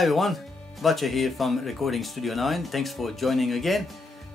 Hi everyone, Vatche here from Recording Studio 9. Thanks for joining again.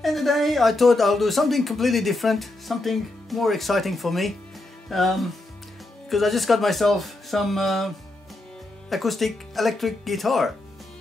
And today I thought I'll do something completely different, something more exciting for me. Um, because I just got myself some uh, acoustic electric guitar.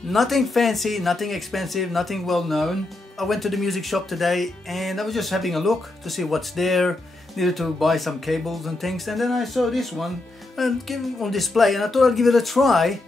Nothing fancy, nothing expensive, nothing well known. I went to the music shop today and I was just having a look to see what's there. Needed to buy some cables and things and then I saw this one and give on display and I thought I'd give it a try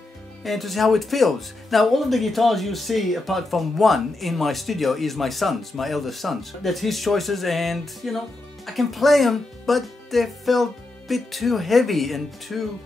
and to see how it feels. Now all of the guitars you see apart from one in my studio is my son's, my eldest son's. That's his choices and you know I can play them but they felt a bit too heavy and too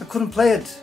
I couldn't play it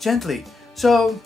gently. So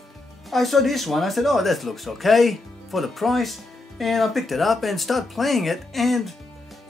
I saw this one, I said oh that looks okay for the price and I picked it up and started playing it and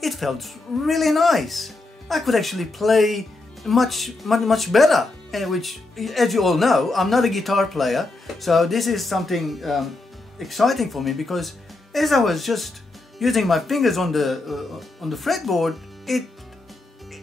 it felt really nice. I could actually play much much much better which as you all know I'm not a guitar player so this is something um, exciting for me because as I was just using my fingers on the uh, on the fretboard it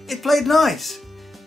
it played nice.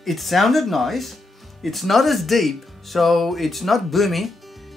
It sounded nice. It's not as deep so it's not boomy.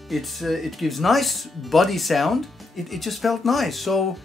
It's uh, it gives nice body sound. It, it just felt nice. So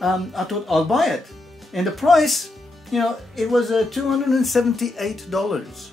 um, I thought I'll buy it. And the price you know it was uh, $278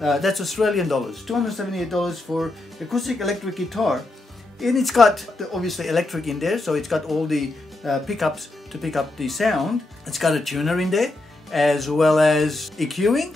uh, that's Australian dollars. $278 for acoustic electric guitar. And it's got obviously electric in there, so it's got all the uh, pickups to pick up the sound. It's got a tuner in there, as well as EQing.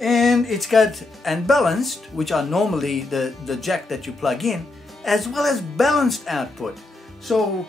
And it's got unbalanced, which are normally the, the jack that you plug in, as well as balanced output. So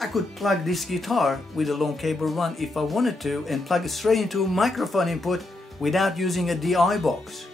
I could plug this guitar with a long cable run if I wanted to and plug it straight into a microphone input without using a DI box.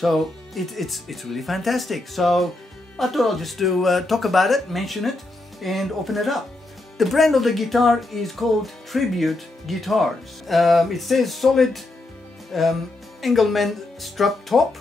So it, it's, it's really fantastic. So I thought I'll just do, uh, talk about it, mention it, and open it up. The brand of the guitar is called Tribute Guitars. Um, it says solid um, Engelmann spruce top,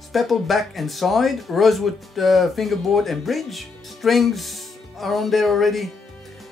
sapele back and side, rosewood uh, fingerboard and bridge. Strings are on there already.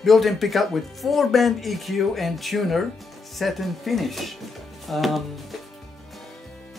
Built-in pickup with four-band EQ and tuner, satin finish. Um,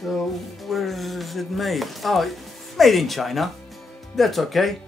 so where is it made? Oh, made in China. That's okay.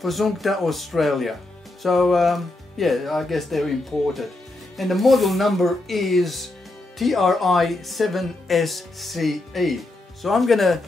Fuzhou, Australia. So um, yeah, I guess they're imported. And the model number is TRI7SCE. So I'm gonna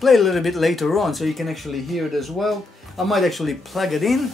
play a little bit later on so you can actually hear it as well. I might actually plug it in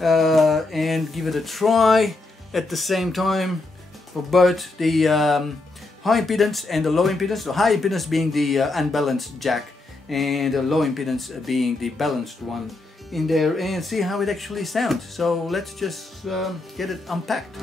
uh, and give it a try at the same time for both the um, high impedance and the low impedance. The high impedance being the uh, unbalanced jack and the low impedance being the balanced one in there and see how it actually sounds. So let's just um, get it unpacked.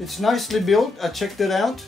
It's nicely built, I checked it out.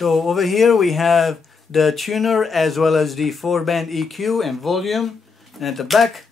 So over here we have the tuner as well as the four band EQ and volume. And at the back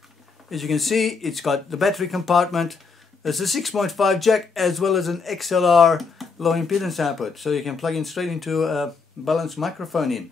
as you can see it's got the battery compartment. There's a 6.5 jack as well as an XLR low impedance output. So you can plug in straight into a balanced microphone in.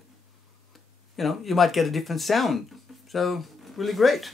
You know you might get a different sound. So really great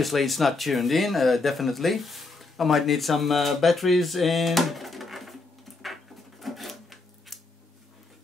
obviously it's not tuned in uh, definitely. I might need some uh, batteries and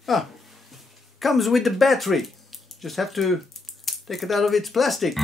ah comes with the battery. Just have to take it out of its plastic.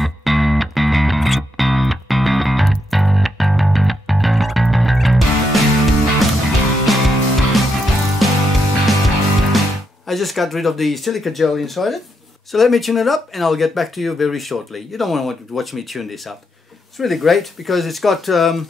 I just got rid of the silica gel inside it so let me tune it up and I'll get back to you very shortly. You don't want to watch me tune this up. It's really great because it's got um,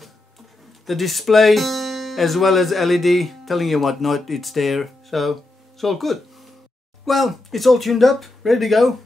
the display as well as LED telling you what note it's there. So it's all good. Well, it's all tuned up, ready to go.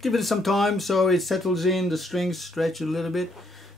Give it some time so it settles in, the strings stretch a little bit.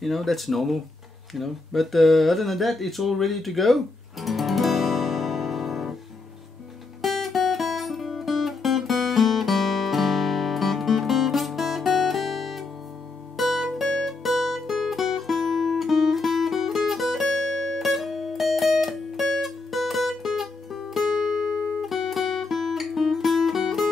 You know, that's normal, you know. But uh, other than that, it's all ready to go.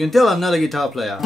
Can tell I'm not a guitar player.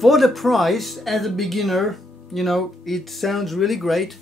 For the price, as a beginner, you know, it sounds really great.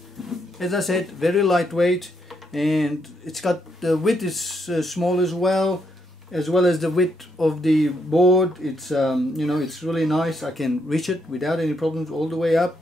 As I said, very lightweight and it's got the width is uh, small as well as well as the width of the board it's um, you know it's really nice I can reach it without any problems all the way up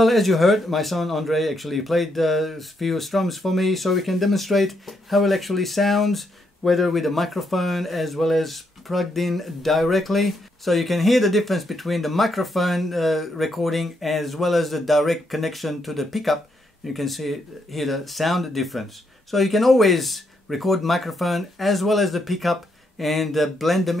Well, as you heard, my son Andre actually played a few strums for me so we can demonstrate how it actually sounds, whether with a microphone as well as plugged in directly. So you can hear the difference between the microphone uh, recording as well as the direct connection to the pickup. You can see hear the sound difference. So you can always record microphone as well as the pickup and uh, blend them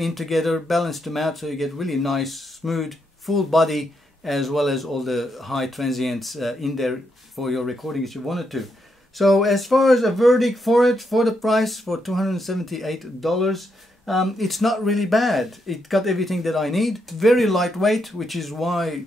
in together, balance them out so you get really nice, smooth, full body as well as all the high transients uh, in there for your recording if you wanted to. So as far as a verdict for it, for the price, for $278, um, it's not really bad. It got everything that I need. Very lightweight, which is why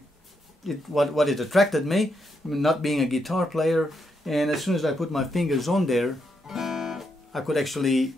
it what, what it attracted me, not being a guitar player. And as soon as I put my fingers on there, I could actually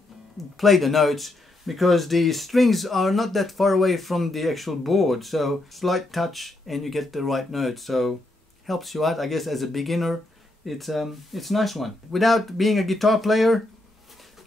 play the notes because the strings are not that far away from the actual board so slight touch and you get the right note so helps you out I guess as a beginner. It's um it's a nice one. Without being a guitar player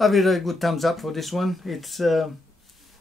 I give it a good thumbs up for this one. It's uh,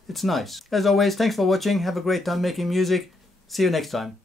it's nice. As always thanks for watching. Have a great time making music. See you next time